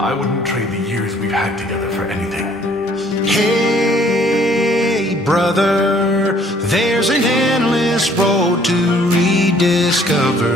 I wouldn't trade the years we've had together for anything. Hey, brother, there's an endless road to rediscover.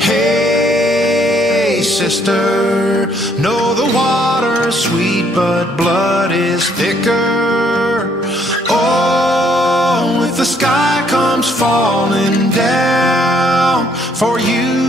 Hey, sister, know the water's sweet, but blood is thicker. Oh, if the sky comes falling down for you,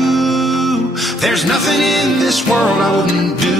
there's nothing in this world I wouldn't do.